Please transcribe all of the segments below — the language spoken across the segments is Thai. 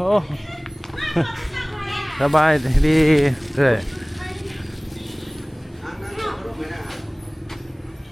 โอ้สบายดีเอ้ย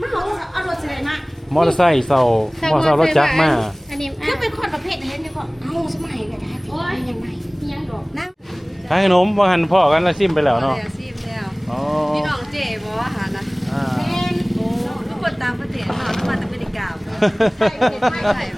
มันเอาเอารถเสด็จมามอเตอร์ไซค์เสามอเตอร์ไซค์รถจักรมาอันนี้คือเป็นคนประเภทเห็นดีกว่าเอาสมัยกันนะที่เป็นยังไงมียังดอกนะขายขนมบ่หันพ่อกันแล้วซิมไปแล้วเนาะแล้วซีมแล้วอ๋อพี่น้องเจ๋บ่อาหารนะอ่าโอ้ทุกคนต่างประเทศเนาะทุกคนต่างประเทศกล่าวใช่ใช่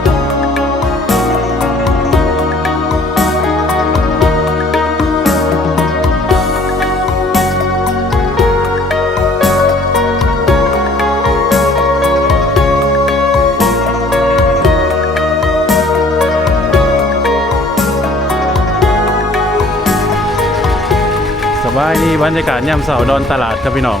รรยากาศยามเสาร์ดอนตลาดครับพี่น้อง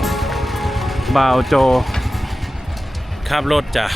บ่าวโจขับรถจาก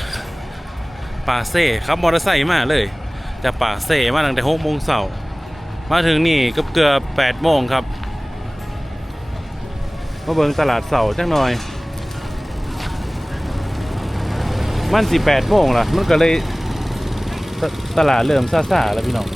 ป่าเซ่ขับมอเตอร์ไซค์มาเลยจากป่าเซ่มาตั้งแต่หกโมงเสาร์มาถึงนี่เกือบเกือบแปดโมงครับมาเบิงตลาดเสาร์จักหน่อย มันสิแปดโมงล่ะ มันก็เลยตตลาดเริ่มซ่าๆแล้วพี่น้อง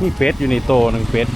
มีเป็ดอยู่ในโตหนึ่งเป็ด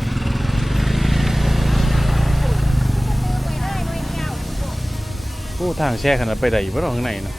ผู้ทางแช่ขนาดไปได้อยู่ว่าข้างในเนาะ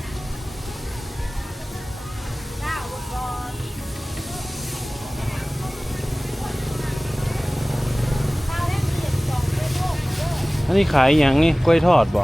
อันนี้ขายอย่างนี่กล้วยทอดบ่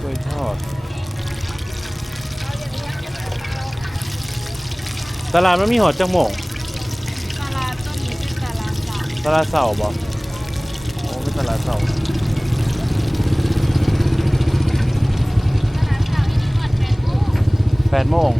กล้วยทอด ตลาดมันมีหอดจังโมง ตลาดต้นนี้เป็นตลาดสาว ตลาดเสาร์บ่โอ้เป็นตลาดเสาร์ตลาดสาวที่นี่เปิดแปดโมงแปดโมง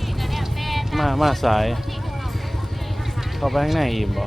นี่ก็แล้วแต่มามาสายที่ของเราเนี่ยนะคะเข้าไปข้างในอิ่มบ่ว่า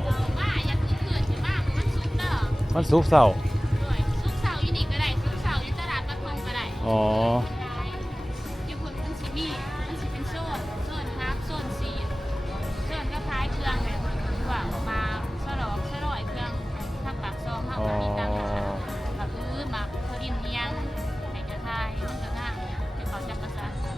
อย่าคือคืนใช่ป่ะมันซุกเด้อมันสุกร์เสาร์ด้วยซุกเสาร์อยู่นี่ก็ได้ซุกเสาร์อ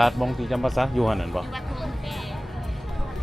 ลาดบงตีจำปาสักอยู่หันนั่นบ่อยู่วัดทุ่งเต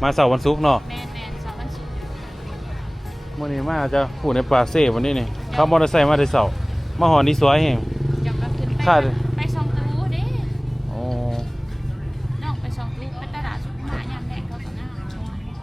มาเสาร์วันศุกร์เนาะแมนแมนสาววันศุกร์มื้อนี้มาจะพูดในปากเซ่วันนี้นี่ขับมอเตอร์ไซค์มาได้เสาร์มาหอนี่สวยแฮง เดี๋ยวก็ขึ้นไปค่ะ ไปซองตู้เด้อ๋อน้องไปซองตู้ไปตลาดสุขมายามแรกเขาก็น่า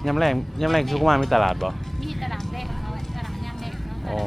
ยามแรงยามแรงสุกร์มามีตลาดบ่มีตลาดแรกเขาตลาดยามแรกเขาอ๋อ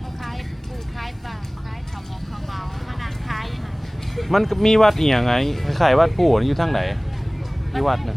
เขาขายปูขายปลาขายข้าวหมกข้าวเมามานั่งขายอยู่น่ะ มันก็มีวัดอีหยังไงคล้ายๆวัดปู่นี่อยู่ทางไหนที่วัดน่ะ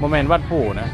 บ่แม่นวัดปู่นะ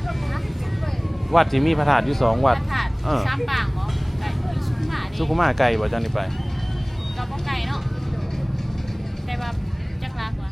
วัดที่มีพระธาตุอยู่สองวัดพระธาตุเออสามปางบ่ไก่สุขมาดิสุขุมาไกลบ่จังนี่ไป เราบ่ไก่เนาะแต่ว่าจักรากว่า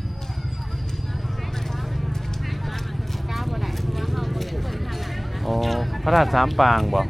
ก้าวบ่ได้เพราะว่าเฮาบ่ได้เปิดทางหลังนะอ๋อ พระธาตุสามปางบ่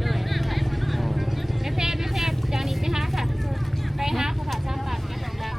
เลยไม่แพ้ไม่แพ้จานี้ไปหาค่ะไปหาพระธาตุสามปางไปหาแล้ว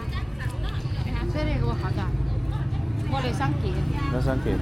ไปหา เสด็จว่าเขาจะบ่เลยสังเกต แล้วสังเกต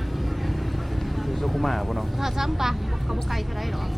คือสุขุมาบ่เนาะ ถ้าซ้ำปะเขาบ่ไกลเท่าไรหรอก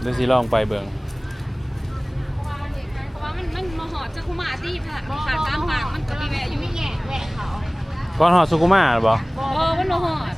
เดี๋ยวสิลองไปเบิ่งเพราะว่ามันมันมาหอดจะคุมาที่ผ่านผ่านตามปากมันก็มีแวะอยู่ไม่แง่แหวะเขาก่อนหอดสุขุมาบ่เออมันมาหอด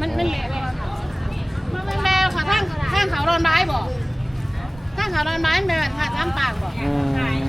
มันมันแวะแวะเขามันเป็นแมวค่ะทางทางเขาโดนไม้บ่ทางเขาโดนไม้มันเป็นทางซ้ำปากบ่อืม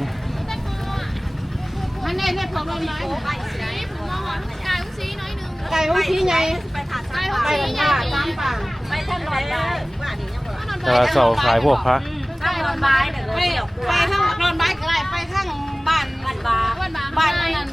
มันแน่แน่พอโดนไม้บ่ไก่อุ้งซีน้อยหนึงไก่ห้องชี้ไงไปผ่านไก่ห้องไปซีทางใหญ่ปากซ้ำปากไปท่านรอนไม้ว่านี่ยังบ่แต่ว่าเสาขายพวกพระท่างนอนไม้เดี๋ยวไปเดี๋ยวไปทางโดนไม้ก็ได้ไปทางบ้านบ้านบาบ้านบ้างบ้านนั่นั้น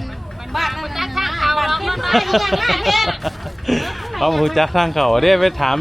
นบ้านนั้นจักทางเขาแล้วมันไปทางหน้านเพชรเขาหูจักทางเขาเด้ไปถาม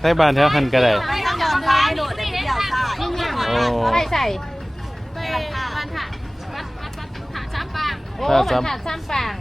ใต้บ้านแถวหันก็ได้ไม่ต้องยอมท้ายโดดเดี่ยวซ้ายนี่ไงโอ้ไปใส่ไปวันถ่าวัดวัดวัดถ่าช้าปางโอ้ถ้ามันซ้ำขาดซ้ำปาง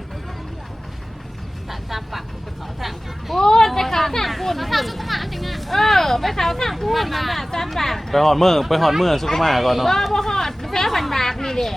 สามสามปักเป็นสองทางพูดไปเขาทางพูดเขาทำสุขภาพจริงอะเออไปเขาทาง พูดมันขาดซ้ำปางไปหอดมือไปหอดมือสุกุมาก่อนเนาะบ่บ่ฮอดแค่พันบาทนี่เด้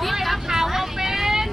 ที่กับเขาว่าเป็น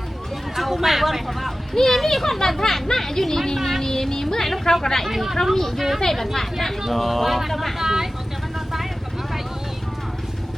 เอาไปบนเขาเบานี่นี่คนบันผ่านมาอยู่นี่นี่นี่นี่นี่เมื่อน้ำเขาก็ได้นี่เขามีอยู่ใส่บันผ่านนะอ๋อมันนอนร้ายออกจากมันนอนร้ายกับพี่ไปอีก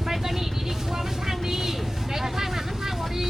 ไปตัวนี้ดีดีกว่ามันทางดีไหนก็ทางนั้นมันทางบ่ดี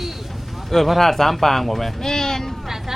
เออพระธาตุสามปางบ่แม่แมน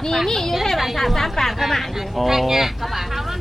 นี่นี่อยู่ใส่บันผ่านซ้ำปางเข้ามาอยู่อ๋อทางเนี้ยเขาบอกเขานอน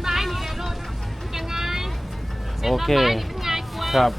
โอเคเป็นไงกลัวครับ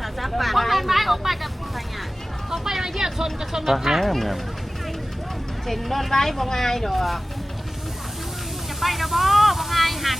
สามสามปักคนนอนร้ายออกไปกับอะไรเงี้ยออกไปมาเที่ยวชนกับชนพัมากแง่มงามเซ็นนอนไว้บ่ง่ายดอกจะไปนะบ่บ่ไงหัน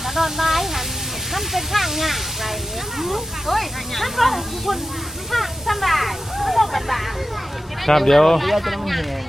แล้วนอนไว้หันมันเป็นทางง่ายอะไรเงี้ยเฮ้ยมันก็คุณทางสบายมันบ่บันบางครับเดี๋ยว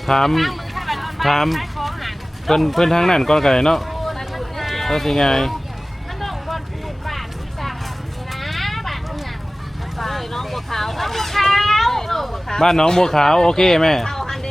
ถาม ถามขายของหันเพิ่นเพิ่นทางนั้นก่อนก็ได้เนาะก็สิไงมันต้องบอลพูดบ้านที่สร้างนี่นะบ้านเนี่ย เลยน้องบัวขาว เอาพวกเขาเออ บ้านหน้องบัวขาวโอเคแม่เข้าฮันเด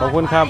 ขอบคุณครับ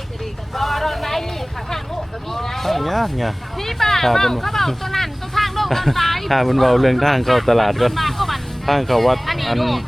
บอรอนไม้มีค่ะข้างลูกก็มีนะข้างยากไงพี่ป่าครับเบาเขาเบาตัวนั้นตัวทางโลกนอนตายถ้ามันเบาเรื่องทางเข้าตลาดก่อนมาก็บันทางเข้าวัดอันนี้อัน ลูก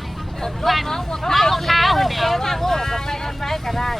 บ้านน้องบัวขาวเดียวข้างลูกก็ไปรอนไม้ก็ได้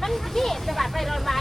มันนี่จะบาดไปรอนไม้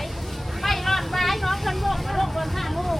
ไปรอนไม้น้องคนลูกลูกคนข้างลูก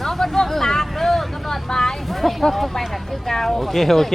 น้องเป็นพวกตากเด้อกำลังบายไปกับคือเก่าโอเคโอเค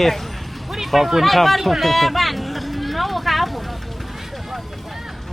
ขอบคุณครับ บ้านดูแลบ้านน้องขาวผม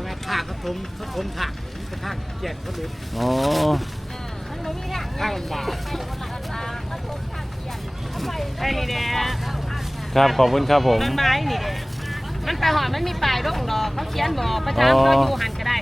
แม่ถากกระผมกระผมถากกระถากเจ็ดเขาดูอ๋อมันไม่มีทางข้างลำบากไอ้นี่แหละครับขอบคุณครับผมต้นไม้นี่แหละมันไปหอดมันมีปลายร่องดอกเขาเขียนบอกประจำเขาอยู่หันก็ได้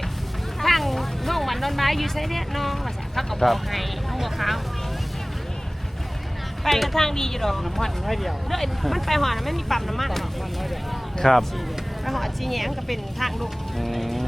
ทางน้องวันต้นไม้อยู่ใช่เนี่ยน้องว่าซะเขาก็บอกให้น้องบัวขาวไปกระทางดีอยู่ดอกน้ำมันน้อยเดียวเด้อมันไปหอดไม่มีปั๊มน้ำมันหรอกมันน้อยเดียวครับไปหอดชีแหยงก็เป็นทางลูก อืม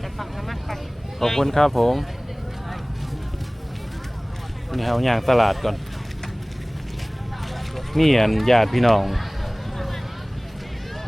แต่ปั๊มน้ำมันไป ขอบคุณครับผมนี่เอาอย่างตลาดก่อนนี่อันญาติพี่น้อง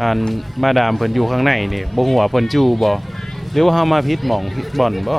อันมาดามเพิ่นอยู่ข้างในนี่บ่หัวาเพิ่นจูบ่หรือว่าเฮามาพิษหม่องพิษบ่อนบ่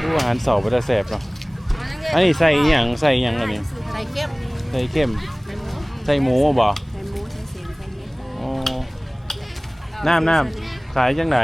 ดูอาหารเสาร์บ่ได้แซ่บเนาะอันนี้ใส่อีหยังใส่อีหยังอันนี้ใส่เก็บใส่เข้มใส่หมูบ่ ใส่หมูใส่เสียงใส่เนื้อ อ๋อ น้ำน้ำขายจังไหน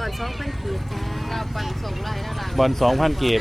ก่อนสองพันขีดจ้าเราปั่นส่งไรนะล่ะบอลสองพันเก็บ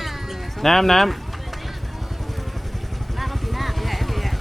น้ำน้หน้าเขาปีหน้าไม่ใหญ่ไม่ใหญ่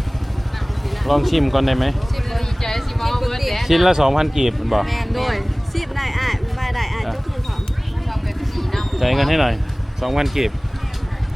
ำลองชิมก่อนได้ไหมสิบดีใจสิมองเบิร์ดแดนชิ้นละสองพันกีบมันบอกแมนด้วยสิบได้อะไม่ได้อะจุกมือของเราเป็นสีน้ำจ่ายเงินให้หน่อยสองพันกีบ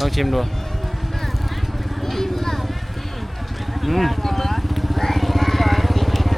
ลองชิมดูอืม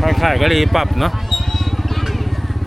คล้ายๆก็รีปรับเนาะ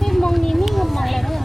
นี่มองนี้นี่มองอะไรเรื่อง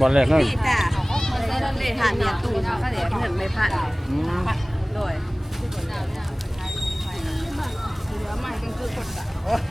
บอลแรกนั่นนี่จ้ะเลยผ่านเนี่ยตูนเขาเดี๋ยวเงินไม่ผ่านอืมด้วย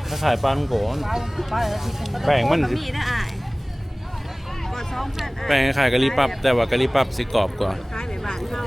ถ้าขายปลาท่องโกะแป้งมันสิมีได้อะก่อนสองพันแป้งคล้ายๆกะรีปรับแต่ว่ากะรีปรับสิกรอบกว่าขายในบ้านเท่า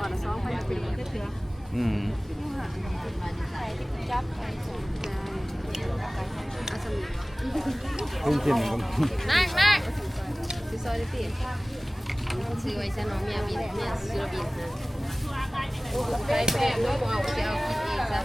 ก่อนสองพันปี ก็เถื่ออืมอาสมีขึ้นชิมกันนั่งนั่งซื้อซอยได้ปีซื้อไว้ฉันน้องเมียบินเมียซื้อบินนะโอ้โหใครไปเองด้วยเอาไปเอาคิดเองซะ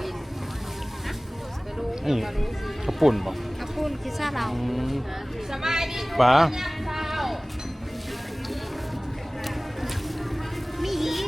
บินไปรู้นี่ไปรู้สิข้าวปุ่นบอกกระปุ้นคิดซะเราอืมสบายดีปลา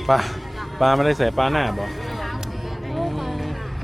ปลาปลาไม่ได้ใส่ปลาหน้าบอก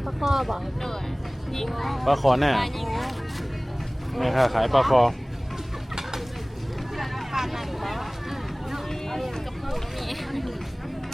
ประกอบบอกยิงปลาคอหน้ายิงแม่ค้าขายปลาคอ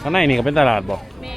ข้างในนี่ก็เป็นตลาดบอกแม่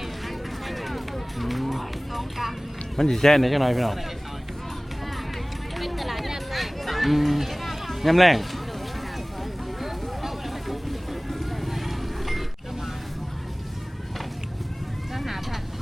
มันสิแช่ในจังหน่อยพี่น้องเป็นตลาดน้ำแรกอืมยำแรง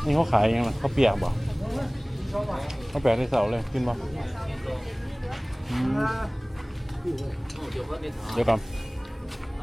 นี่เขาขายยังไงเขาเปียกบอกเขาเปียกที่เสาเลยกินบ่เดี๋ยวก่อน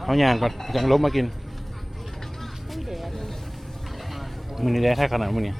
เขาย่างก่อนยังลบมากินมือนี้ได้แท้ขนาดมือนี้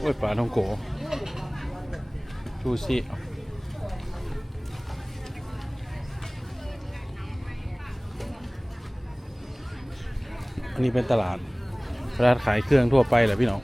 โอ้ยปลาทองโกชูชิ อันนี้เป็นตลาดตลาดขายเครื่องทั่วไปแหละพี่น้อง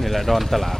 นี่แหละดอนตลาด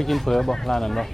ไปกินเฟอบอกร้านนั้นบ่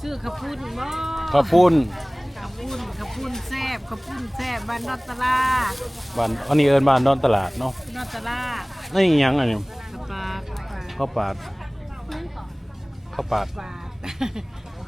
ชื่อขพุ่นบ่ข้าวปุ้นขพุ่นขพุ่นแซ่บขพุ่นแซ่บบ้านนอตตะลาบ้านอันนี้เอินบ้านดอนตลาดเนาะนอตตะลานี่อิหยังอันนี้กระปาดข้าวปาดข้าวปาดปาด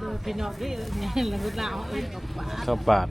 ดูพี่น้องที่เนี่ยเราเราเองกับปาดข้าวปาด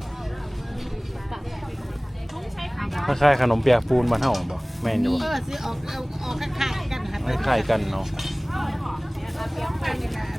คล้ายๆขนมเปียกปูนบ้านเฮาบ่แม่นอยู่เออซื้อออกเอาออกคล้ายๆกันค่ะบ่คล้ายๆกันเนาะ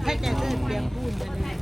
ถ้าจะเดินเปียกพูนกันเลย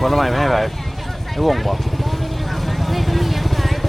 ผลไม้ไม่ให้ไปไอ้วงบ่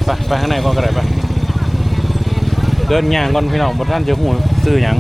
ไปไปข้างในก่อนก็ได้ไปเดินย่างก่อนพี่น้องบ่ท่านจะหูซื้อหยัง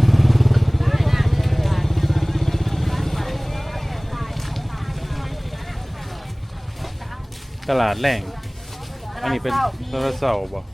ตลาดแรงอันนี้เป็นตลาดเสาร์บ่ตล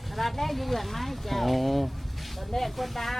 าดแรกอยู่เหมือนไหมจ้ะอ๋อตอนแรกคนได้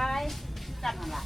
จังหวะ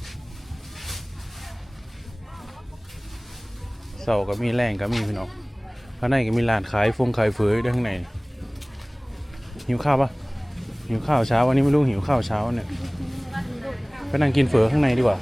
เสาร์ก็มีแรงก็มีพี่น้องข้างในก็มีร้านขายฟงขายเฟือด้วยข้างในหิวข้าวปะหิวข้าวเช้าวันนี้ไม่รู้หิวข้าวเช้าเนี่ยไปนั่งกินเฟือข้างในดีกว่า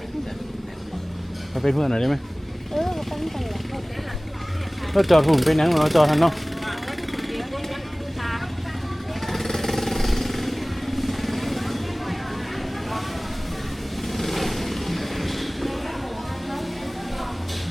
ไปเป็นเพื่อนหน่อยได้ไหมเออตั้งใจละเราจอดหุ่นเป็นหยังเราจอดทันเนาะ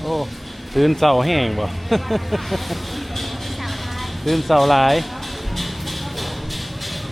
โอ้ ตื่นเสาแห้งบ่ ตื่นเสาหลาย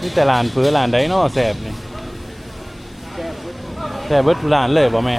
นี่แต่ลานเฟือลานใดเนาะแสบนี่แสบเบิดทุกลานเลยบ่แม่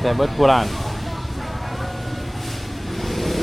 แสบเบิดทุกลาน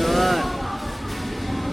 เลิศ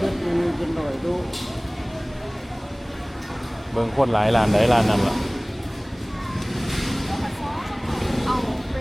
เลิศดูกินหน่อยดูเบิ่งโคตรหลายร้านใดร้านนั้นล่ะ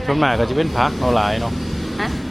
ส่วนมากก็จะเป็นพักเอาหลายเนาะฮะ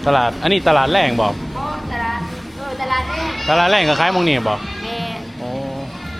ตลาด อันนี้ตลาดแรงบอกอ๋อตลาดเออตลาดแรกตลาดแรงก็คล้ายหมองนี่บอกแม่โอ้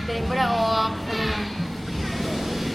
เป็นบ่ได้ออกอืม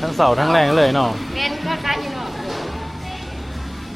ทั้งเสาร์ทั้งแรงเลยเนาะแม่นคล้ายๆอยู่เนาะ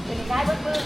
เป็นคล้ายเบิ้ล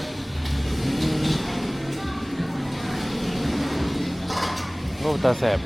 โอ้ตาแสบ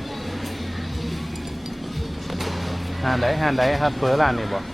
หานใดหานใดครับเฟอร้านนี่บอก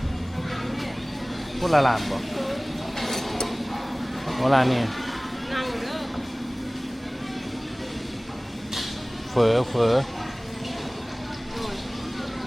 พูดละร้านบอกโอ้ร้านนี้นั่งเด้อ เฟอเฟอ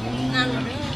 อืมนั่งเด้อ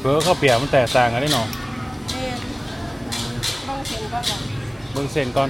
เฟอข้าวเปียกมันแตกต่างกันได้เนาะเอ็นต้องเห็นก็บอกเบิ่งเส้นก่อน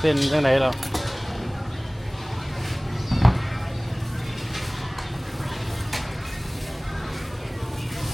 เส้นจังไหนเรา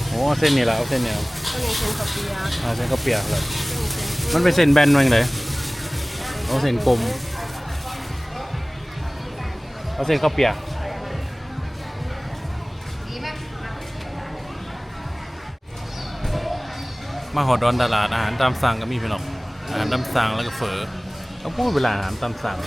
โอ้เส้นนี่แหละเอาเส้นนี่เอาต้องมีเส้นข้าวเปียกเอาเส้นข้าวเปียกเลยมันเป็นเส้นแบนมาจังไหน เอาเส้นกลมเอาเส้นข้าวเปียกมาหอดอนตลาดอาหารตามสั่งก็มีพี่น้องอาหารตามสั่งแล้วก็เฝอเอาพูดเวลาอาหารตามสั่ง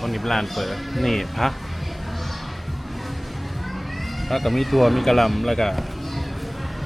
วันนี้เป็นร้านเฝอนี่พักแล้วก็มีตัวมีกระลำแล้วก็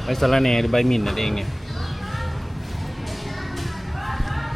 ใบสะระแหน่หรือใบหมิ่นนั่นเองเนี่ย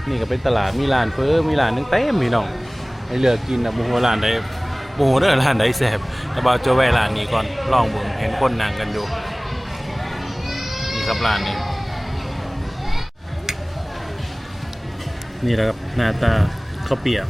นี่ก็เป็นตลาดมีร้านเฟอมีร้านหนึงเต็มพี่น้องให้เลือกกินนะบุหัวร้านใดบุหัวเด้อร้านใดแซ่บแต่บ่าวโจแวะร้านนี้ก่อนลองเบิ่งเห็นคนนั่งกันอยู่นี่ครับร้านนี้ นี่แหละครับหน้าตาข้าวเปียก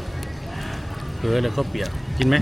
เฟอเลยข้าวเปียกกินไหม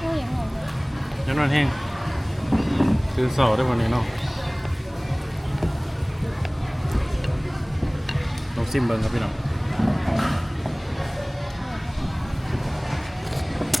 โอ้ยหอมเลยน้ำมันแห้งคือเสาได้วันนี้เนาะ ซิมเบิงครับพี่น้อง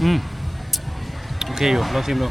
อืม โอเคอยู่ลองชิมดู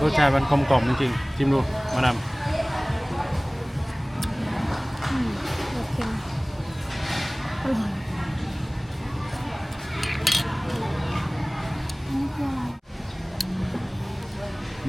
รสชาติมันกลมกล่อมจริงๆชิมดู มาดาม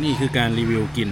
นี่คือการรีวิวกิน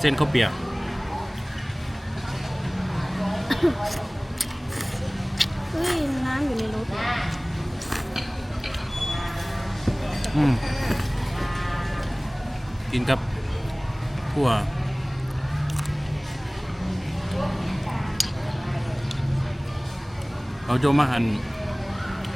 เส้นข้าวเปียก เฮ้ยน้ำอยู่ในรถ อืม กินกับ ขั่วเขาโจมาหัน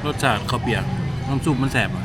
รสชาติข้าวเปียกน้ำซุปมันแสบอะ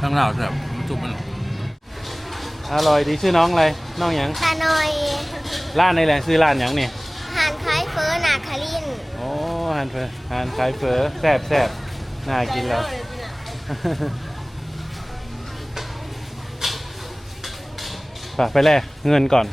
ทั้งเหล่าแสบน้ำซุปมัน อร่อยดีชื่อน้องอะไรน้องหยังฮานอยร้านในแหละซื้อร้านหยังนี่หานคล้ายเฟอร์นาคารินโอ้หันเฟอหันขายเฟอแสบแสบน่ากินแล้ว ฝากไปแลกเงินก่อน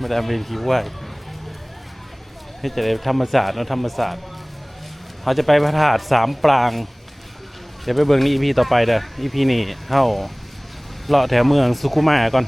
มาดามเป็นคิวไหวให้จะได้ธรรมศาสตร์เนาะธรรมศาสตร์เขาจะไปพระธาตุสามปราง เดี๋ยวไปเบิ่งนี่อีพีต่อไปเด้ออีพีนี่เข้าเลาะแถวเมืองสุขุมาก่อน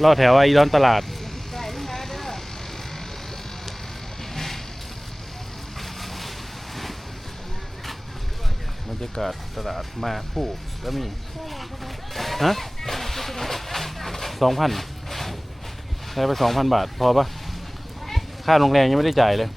เลาะแถวไอ้ดอนตลาด รรยากาศตลาดมาผู้ก็มีฮะสองพันใช้ไปสองพันบาท พอปะค่าโรงแรมยังไม่ได้จ่ายเลย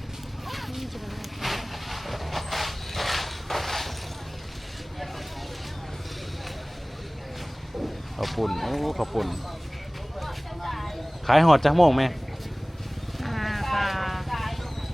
ขอบปุ่นโอ้ขอบปุ่น ขายหอดจักโมงไหม อ่าค่ะ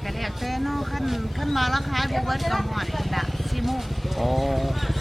กระเดียกแต่เนอขั้นขั้นมาแล้วขายบุเบิดกับหอดอีกละสี่โมง อ๋อ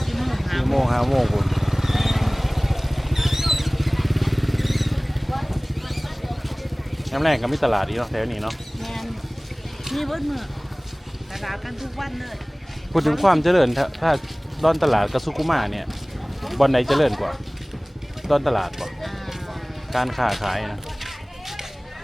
สี่โมงหา สี่ โมงห้าโมงคุณน้ำแรงก็มีตลาดอีกเนาะแถวนี้เนาะแมนมีเบิดมือตลาดกันทุกวันเลยพูดถึงความเจริญถ้าถ้าดอนตลาดกับสุขุมาเนี่ยบอนไหนเจริญกว่าดอนตลาดกว่าอ่าการค้าขายนะ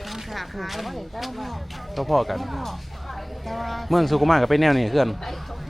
ต้องขาขายอยู่ก็พ่อก็พอกันพ่อแต่ว่าเมืองสุขุมาก็เป็นแนวนี้เพื่อนแมนต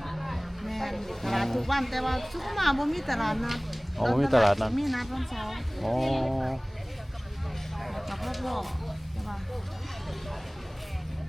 ลาดทุกวันแต่ว่าสุขุมมาบ่มีตลาดนัดอ๋อบ่มีตลาดนัด มีนัดวันเสาร์อ๋อกับรถล่อแต่ว่า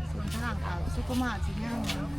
เส้นทางกับสุขุมมาสิย่างเนาะ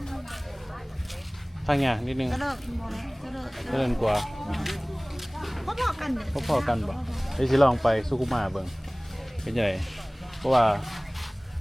ทางเนี้ยนิดนึงก็เลิกบ่แล้วก็เลิกเจริญกว่าพอพอๆกันเด้ก็พอกันบ่ไอ้สิลองไปสุขุมาเบิ่งเป็นใหญ่เพราะว่า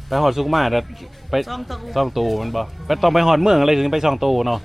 ไปหอดสุขุมาแล้วไปซองตะอูซ่องตูมันบ่ไปต้องไปหอดเมืองอะไรถึงไปซ่องตูเนาะ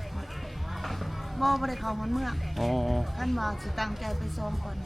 บ่บ่ได้เข้ามันเมืองอ๋อท่านมาสิตั้งใจไปซ้อมก่อน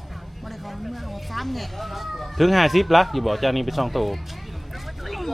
บ่ได้เข้ามันเมืองหัวซ้ำเนี่ยถึงห้าสิบละอยู่บ่จากนี้ไปซ่องตู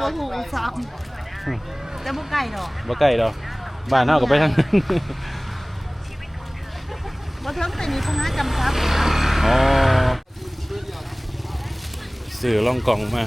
บ่ถูกซ้ำแต่บ่ไกลดอกบ่ใกล้ดอกบ้านเฮาก็ไปทางนั้นบ่เทิงแต่มีคณะจำกัดอ๋อสื่อล่องกล่องมา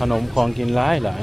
ขนมของกินหลายหลาย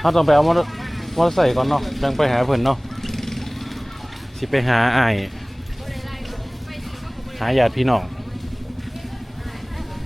เขาต้องไปเอามอเตอร์มอเตอร์ไซค์ก่อนเนาะจังไปหาเพิ่นเนาะสิไปหาไอ้ายหาญาติพี่น้อง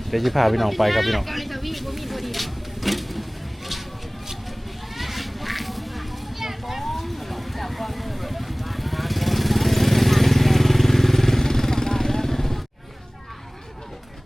เดี๋ยวจะพาพี่น้องไปครับพี่น้อง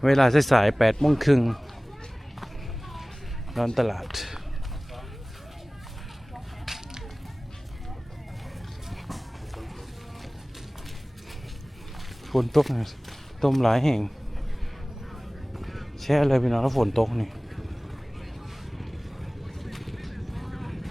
เวลาสายๆแปดโมงครึ่ง นอนตลาด ฝนตกนะต้มหลายแห่ง แช่เลยพี่น้องถ้าฝนตกนี่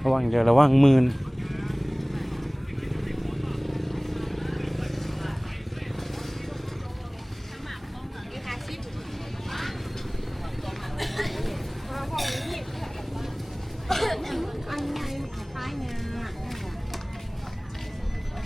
ระวังเดี๋ยวระวังมืน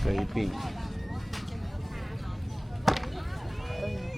เคยปิ้ง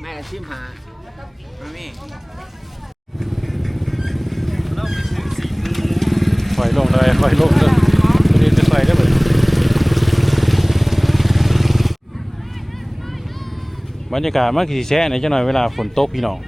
แม่ชิมหาไม่มี คอยลงเลยคอยลงเลยตัวนี้จะคอยได้เหมือน บรรยากาศมันคือแช่ในจังหน่อยเวลาฝนตกพี่น้อง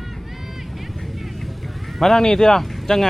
มาทางนี้ที่ละจังไง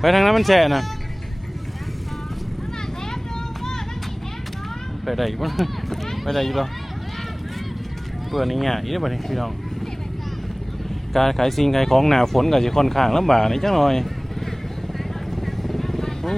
ไปทางนั้นมันแช่นะไปได้อยู่ปะไปได้อยู่หรอเพื่อนนี่ง่ายอีกแล้วนี้พี่น้อง การขายสิ่งขายของหนาฝนก็จะค่อนข้างลำบากในจังหน่อยโอ้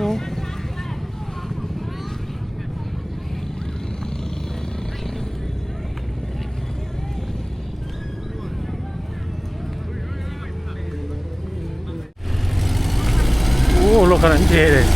โอ้รถคันนั้น เท่เลย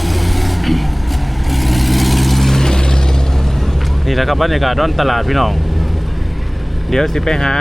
นี่แหละครับบรรยากาศด้านตลาดพี่น้อง เดี๋ยวสิไปหา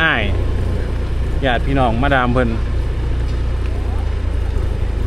อ้ายญาติพี่น้องมาดามเพิ่น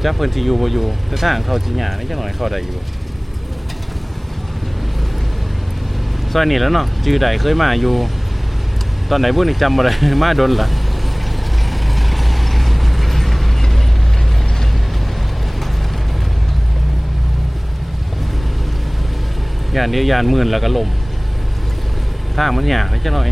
จักเพิ่นสิอยู่บ่อยู่แต่ทางเขาสิหยานี่จังหน่อยเข้าได้อยู่ซอยนี้แล้วเนาะจือใดเคยมาอยู่ ตอนไหนบุ้นี่จำบ่ได้มาดนล่ะ ยานเดียวยานหมื่นแล้วก็ลมทางมันหยานี่จังหน่อย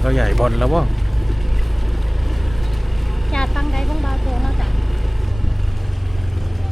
เราใหญ่บอลแล้ววะอย่าตั้งใดบ้องเบาตัวเนาะจ้ะ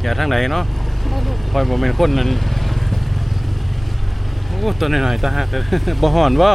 อย่าทางไหนเนาะบ่ดูคอยบ่เป็นคนนั้นโอ้ตัวหน่อยๆตาหักเลยบ่ห่อนบ่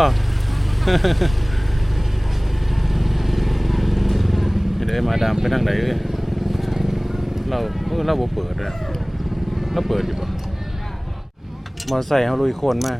เดี๋ยวมาดามไปทางไหนเอ้ยเราเราบ่เปิดเลยเราเปิดอยู่บ่มอไซค์เฮาลุยโคนมา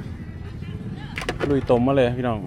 ลุยตมมาเลยพี่น้อง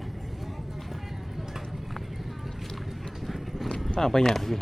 ทางไปหยังอยู่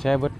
แช่เบิด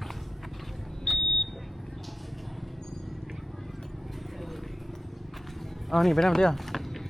เอานี่ไปนั่งเดียว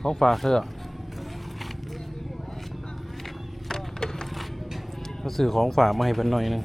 ของฝากเธอก็ซื้อของฝากมาให้เพิ่นหน่อยหนึง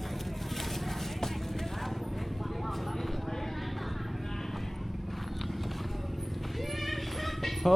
โอ้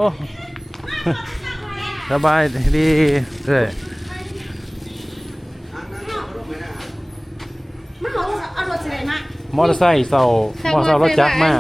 สบายดีเลยมันเอาเอารถสิได้มามอเตอร์ไซค์เสามอเตอร์ไซค์รถจักรมา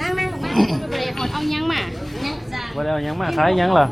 นั่งนั่งลงมาไปเลยคนเอายังมายังจ้าว่าแล้วยังมาขายยังล่ะ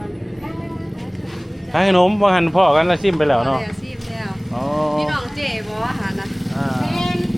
ขายขนมว่าหันพ่อกันและซิมไปแล้วเนาะแล้วซีมแล้วอ๋อพี่น้องเจ๋บ่อาหารนะอ่า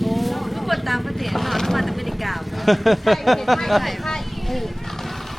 โอ้ทุกคนต่างประเทศเนาะทุกคนอเมริกา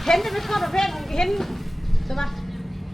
เห็นแต่เป็นคนประเภทเห็นใช่ปะ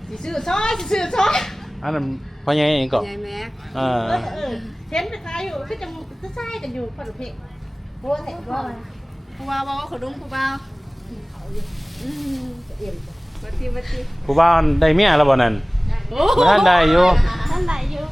สิซื้อซอยสิซื้อซอยอันนั้นพ่อใหญ่เองก็ยายแม็กอ่า เออเออเห็นไปขายอยู่คือจะจะใช่กันอยู่คนประเภทโบ้แต่ก็ ผู้บ่าวบอกว่าขอดุมผู้บ่าวอืมมาทีมาทีผู้บ้านได้เมียแล้วบ่นั่นบ่ท่านได้อยู่ท่านไหนอยู่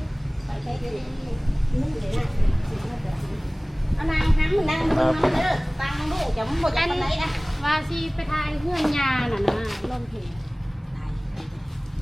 เอานางทั้งนางมึงมันเด้อตังลูกจะมึงหมดจังไหนอะว่าสิไปทายเพื่อนยาน่ะนะลมเพ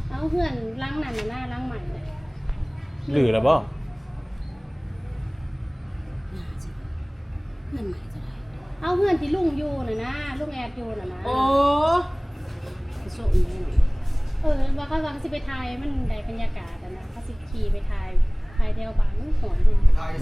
เอาเพื่อนล้างนั่นน่ะนะล้างใหม่น่ะหรือแล้วบ่เอาเพื่อนที่ลุงอยู่น่ะนะลุงแอดอยู่น่ะนะโอ้เออว่าเขาว่าเขาสิไปทายมันได้บรรยากาศอะนะเขาสิขี่ไปทายทายแถวบ้านมันหอนดี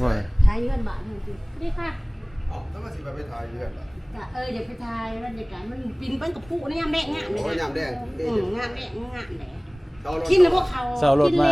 ว่าทายเงื่อนบาทจริงดีค่ะถ้ามาสิไปไปถ่ายเรือนล่ะๆเอออย่าไปทายบรรยากาศมันปินเป็นกับผู้นี่ยามแดงงามเลยโอ้ยยามแดงนี่อืมงามแดงงามแดงเขารถกินแล้วพวกเขาเสารถกินมา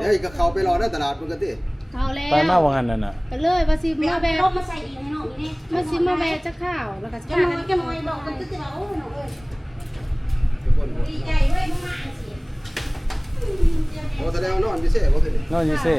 แล้วเดี๋ยวก็เขาไปรอในตลาดปกติเขาแล้วไปมาว่างั้นนั่นน่ะก็เลยว่าสิไม่มาเอาแบรบถมาใส่อีกให้น้องนี่ มาสิมาแบกจะข้าวแล้วก็จะพาน้กัอยจะน้อยบอกกันก็จะว่าโอ้ยน้องเอ้ยดีใจเว้ยมากสิโอ้แสดงนอนพิเศษบ่คือนี่นอนอยู่เซ่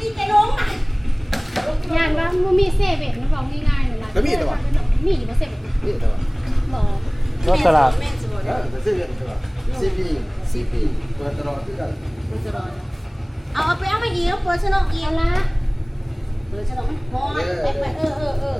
ดีใจลงอะย่านว่าบ่มีเซเว่นนะบอกง่ายๆนั่นล่ะมีอยู่บ่เซเว่นนี่แต่ว่าบ่รถตลาดแม่สวยเออแต่ซื้อเรือนใช่ป่ะซีพีซีพีเปิดตลอดคือกันเอาเอาไปเอามาอีกแล้วเปิดชนกอีกละ เปิดชนกมันพอไปไปเออเออเออ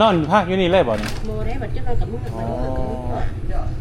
นอนพักอยู่นี่เลยบ่นี่โมได้บัดเจ้ากับมึงกับมึงกับมึง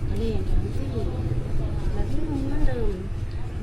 อันนี้อย่างที่แล้วที่มึงมันเดิม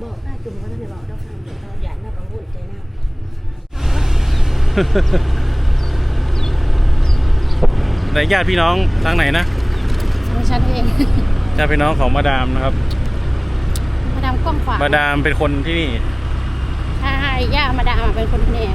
บอกได้จุ่มก็ได้บอกได้ฟังเดี๋ยวเราใหญ่น่ากังวลใจน่าแต่ญาติพี่น้องทางไหนนะของฉันเองญาติพี่น้องของมาดามนะครับ มาดามกล้องขวางมาดามเป็นคนที่นี่ใช่ย่ามาดามเป็นคนที่นี่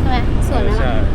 ใช่ไหมส วยไหมใช่ล่ะ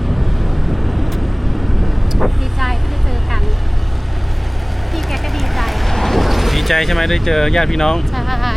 ดีใจก็ได้เจอกัน พี่แกก็ดีใจ ดีใจใช่ไหมได้เจอญาติพี่น้องใช่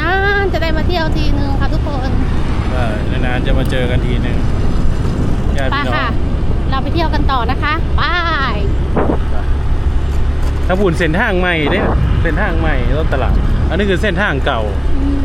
นานๆจะได้มาเที่ยวทีนึงค่ะทุกคนใช่นานๆจะมาเจอกันทีหนึ่งญาติไปพี่น้องค่ะ เราไปเที่ยวกันต่อนะคะไปถ้าบุญเส้นทางใหม่เนี่ยเส้นทางใหม่รถตลาด อันนี้คือเส้นทางเก่าอืม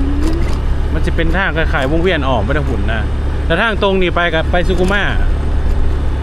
มันจะเป็นทางคล้ายๆวงเวียนออกไปทางหุ่นนะ แต่ทางตรงนี่ไปกับไปสุกุมา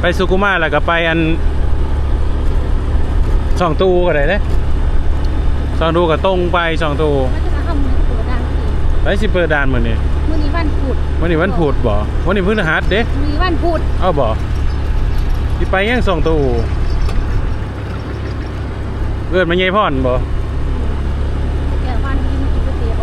ไปสุกุมาแล้วก็ไปอันสองตูก็ได้เด้สองตูก็ตรงไปสองตูว่าจะมาทำมือตัวดังทีไปสิเปิดด่านมื้อนี้มื้อนี้วันพุธวันนี้วันพุธบ่วันนี้พฤหัสเด้มื้อนี้วันพุธเอาบ่สิไปยังสองตูเกิดมาใหญ่พ่อนบ่เดี๋ยววันนี้มากินก๋วยเตี๋ยว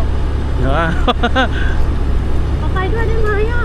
เหรอเอาไปด้วยได้ไหมอะ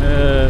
เออ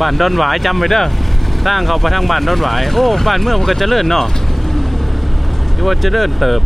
บ้านดอนหวายจำไว้เด้อตั้งเขาไปทางบ้านดอนหวาย โอ้บ้านเมืองมันก็เจริญเนาะที่ว่าเจริญเติบ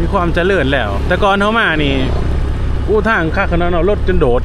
มีความเจริญแล้ว แต่ก่อนเขามานี่อู้ทางค่าขนาดเนาะรถจนโดด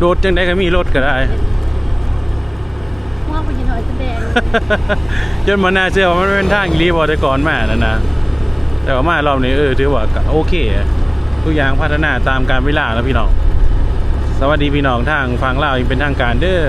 โดดจังได้ก็มีรถก็ได้ว่าไปกินหอยจะแดงจนมาน่าเชื่อว่ามันเป็นทางอีรีบอแต่ก่อนมานั่นนะแต่ว่ามารอบนี้เออถือว่าก็โอเค ทุกอย่างพัฒนาตามการเวลาแล้วพี่น้อง สวัสดีพี่น้องทางฟังเล่ายังเป็นทางการเด้อ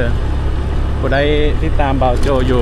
ผู้ใดติดตามเบาโจอยู่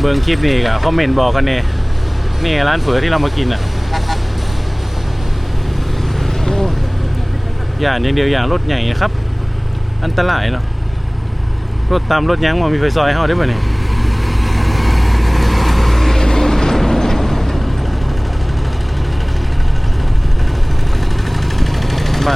เบิ่งคลิปนี้ก็คอมเมนต์บอกกันเน่นี่ร้านเฝอที่เรามากินอะอย่างอย่างเดียวอย่างรถใหญ่นะครับ อันตรายเนาะรถตามรถยังมามีไฟซอยเฮาได้ป่ะนี่บ้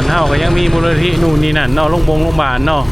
านเฮาก็ยังมีมูลนิธินู่นนี่นั่นเนาะโรงพยาบาลโรงพยาบาลเนาะ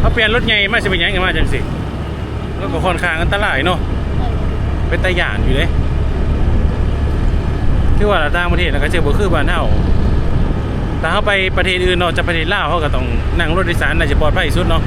เขาเปลี่ยนรถใหญ่มาสิเป็นยังกันมาจังสิแล้วก็ค่อนข้างอันตรายเนาะเป็นตาหยานอยู่เลยคือว่าต่างประเทศนะก็เจอบ่คือบ้านเฮาถ้าเขาไปประเทศอื่นเนาะจะประเทศลาวเขาก็ต้องนั่งรถโดยสารน่าจะปลอดภัยสุดเนาะ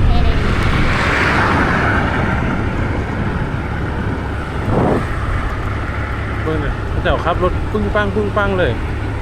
เบิ่งเลย เขาเจ้าขับรถปึ้งปังปึ้งปังเลย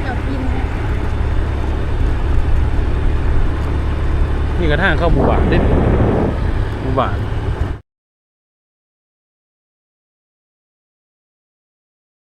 เดี๋ยวพิมพ์นี่กระทั่งเข้าหมู่บ้านเด้หมู่บ้าน